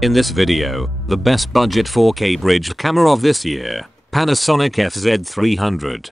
In this video, the best budget 4K bridge camera of this year, Panasonic FZ300.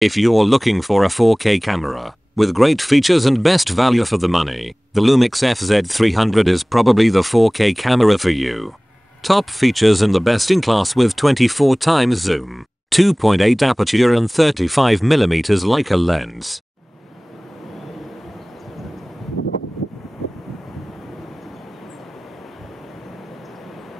If you're looking for a 4K camera, with great features and best value for the money, the Lumix FZ300 is probably the 4K camera for you. Top features and the best in class with 24 times zoom, 2.8 aperture and 35mm Leica lens.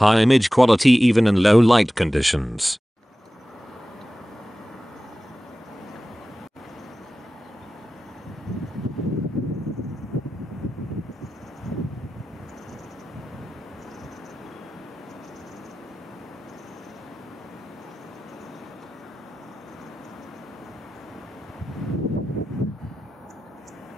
High image quality even in low light conditions.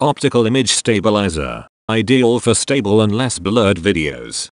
Optical image stabilizer. Ideal for stable and less blurred videos.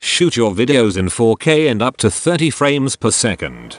Shoot your videos in 4K and up to 30 frames per second.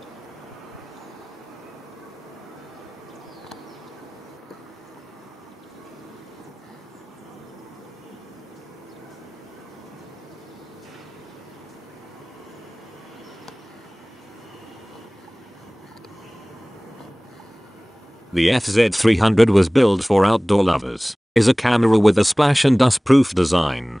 The FZ300 was built for outdoor lovers, is a camera with a splash and dust proof design.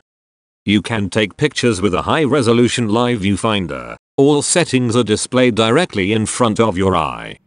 You can take pictures with a high resolution live viewfinder, all settings are displayed directly in front of your eye.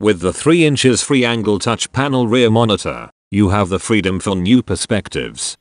With the 3 inches free angle touch panel rear monitor, you have the freedom for new perspectives.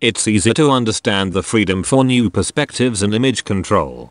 It's easy to understand the freedom for new perspectives and image control.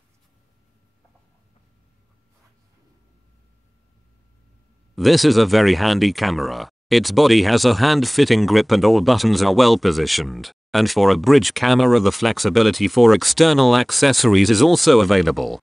This is a very handy camera. Its body has a hand-fitting grip and all buttons are well positioned. And for a bridge camera the flexibility for external accessories is also available.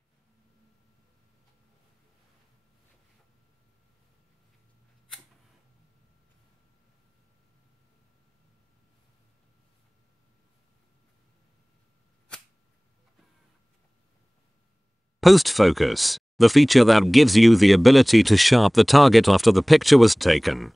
Post focus, the feature that gives you the ability to sharp the target after the picture was taken.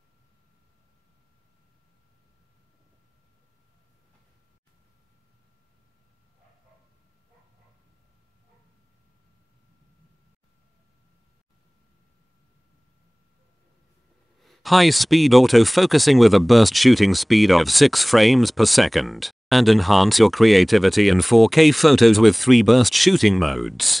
High speed autofocusing with a burst shooting speed of 6 frames per second, and enhance your creativity in 4K photos with 3 burst shooting modes.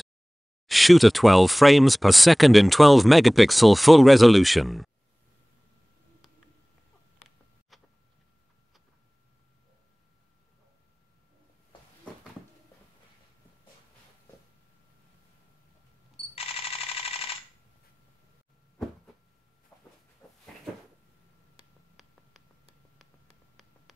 Shoot at 12 frames per second in 12 megapixel full resolution.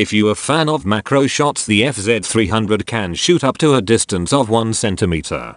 If you a fan of macro shots the FZ300 can shoot up to a distance of 1 centimeter.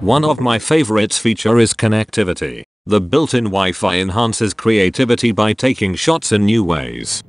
One of my favorites feature is connectivity. The built-in Wi-Fi enhances creativity by taking shots in new ways.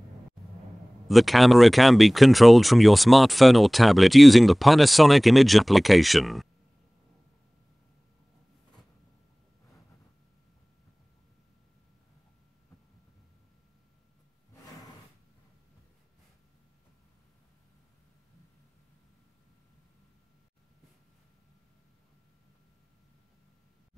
The camera can be controlled from your smartphone or tablet using the Panasonic Image application.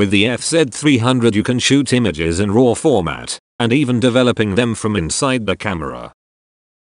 With the FZ300 you can shoot images in RAW format, and even developing them from inside the camera.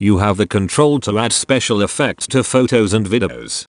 You have the control to add special effects to photos and videos.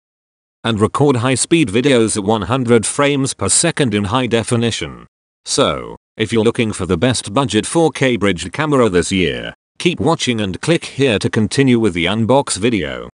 And record high-speed videos at 100 frames per second in high definition. So, if you're looking for the best budget 4K bridge camera this year, keep watching and click here to continue with the unbox video.